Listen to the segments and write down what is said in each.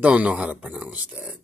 don't know how to pronounce that.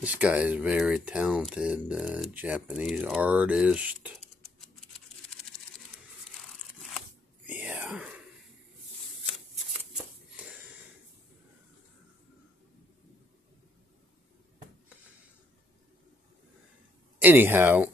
This guy is very talented uh, Japanese artist. Yeah. Anyhow,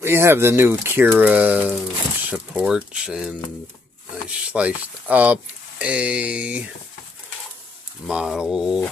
we have the new Cura supports and I sliced up a model.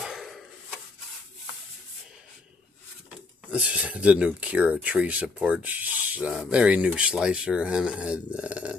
This is the new Cura tree supports. Uh, very new slicer. I haven't had uh,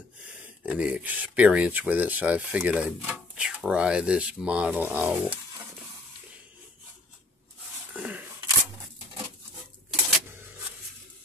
any experience with it, so I figured I'd try this model out.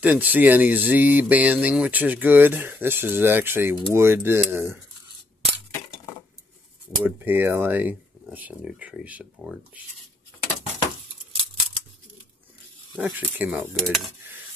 Didn't see any Z banding, which is good. This is actually wood, uh, wood PLA. That's a new tree supports. Actually came out good.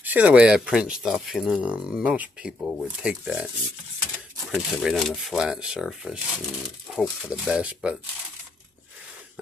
See the way I print stuff, you know, most people would take that and print it right on a flat surface and hope for the best, but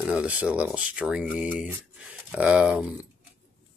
I know this is a little stringy. Um,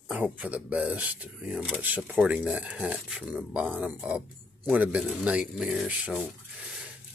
hope for the best, you know, but supporting that hat from the bottom up would have been a nightmare, so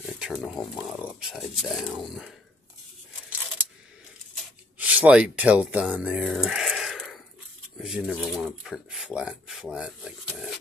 I turned the whole model upside down. Slight tilt on there, because you never want to print flat, flat like that.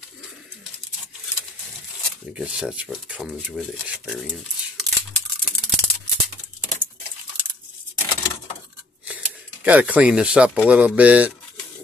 I guess that's what comes with experience. Got to clean this up a little bit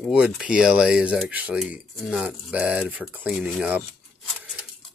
wood PLA is actually not bad for cleaning up.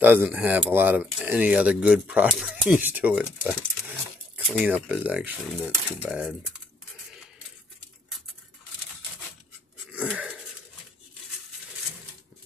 Doesn't have a lot of any other good properties to it, but cleanup is actually not too bad.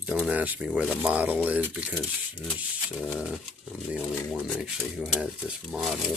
Don't ask me where the model is because uh, I'm the only one actually who has this model.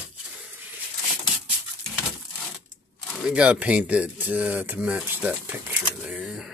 We gotta paint it uh, to match that picture there.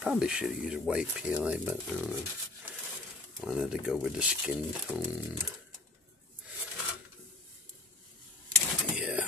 Probably should have used white PLA, but I. Wanted to go with the skin tone. Yeah.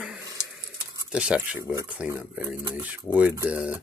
This actually will clean up very nice. Wood, uh,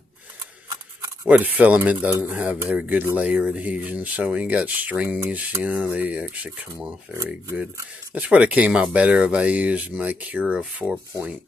wood filament doesn't have very good layer adhesion, so you got strings, you know, they actually come off very good. This would have came out better if I used my Cura 4.3.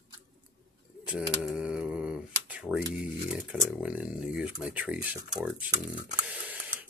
I could have went in and used my tree supports and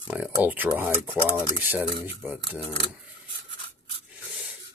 my ultra high quality settings, but uh,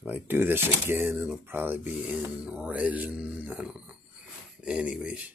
if I do this again, it'll probably be in resin. I don't know. Anyways.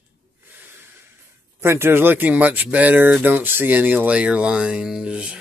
Printer's looking much better. Don't see any layer lines,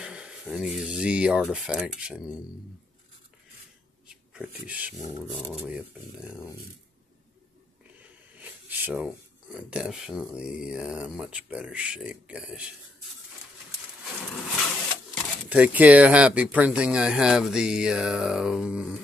any Z artifacts. I mean, it's pretty smooth all the way up and down. So, definitely uh, much better shape, guys. Take care. Happy printing. I have the... Um,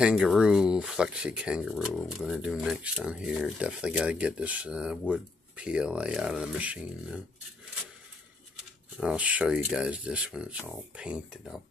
kangaroo, flexi kangaroo I'm going to do next on here. Definitely got to get this uh, wood PLA out of the machine now. I'll show you guys this when it's all painted up.